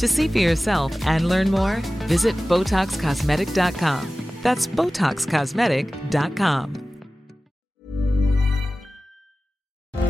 To see for yourself and learn more, visit BotoxCosmetic.com. That's BotoxCosmetic.com.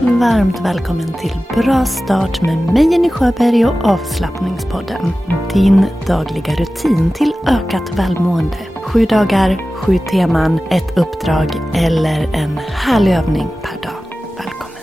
Varmt välkommen till Bra start med mig Jenny Sjöberg och avslappningspodden. Din dagliga rutin till ökat välmående. Sju dagar, sju teman, ett uppdrag eller en härlig övning per dag. Välkommen!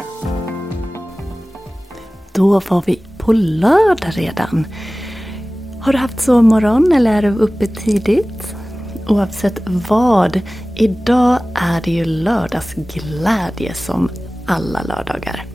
Då var vi på lördag redan. Har du haft sovmorgon eller är du uppe tidigt? Oavsett vad, idag är det ju lördagsglädje som alla lördagar.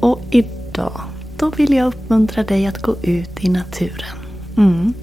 Och idag, då vill jag uppmuntra dig att gå ut i naturen. Mm.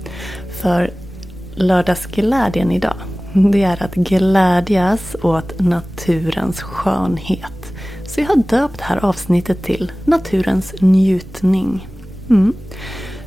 För lördagsglädjen idag, det är att glädjas åt naturens skönhet. Så jag har döpt det här avsnittet till Naturens njutning. Mm.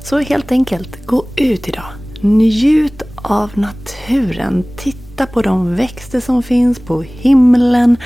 Så helt enkelt, gå ut idag. Njut av naturen. Titta på de växter som finns, på himlen.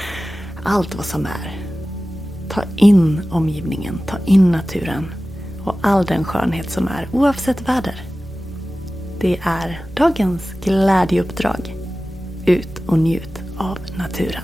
Allt vad som är. Ta in omgivningen, ta in naturen och all den skönhet som är oavsett väder. Det är dagens glädjeuppdrag. Ut och njut av naturen.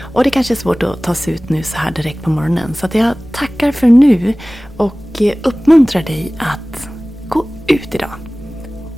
Och det kanske är svårt att ta sig ut nu så här direkt på morgonen. Så att jag tackar för nu och uppmuntrar dig att gå ut idag.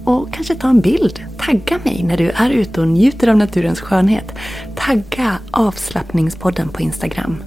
Och kanske ta en bild. Tagga mig när du är ute och njuter av naturens skönhet. Tagga avslappningspodden på Instagram.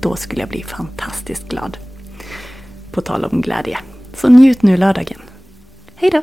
Då skulle jag bli fantastiskt glad. På tal om glädje. Så njut nu lördagen. Hejdå!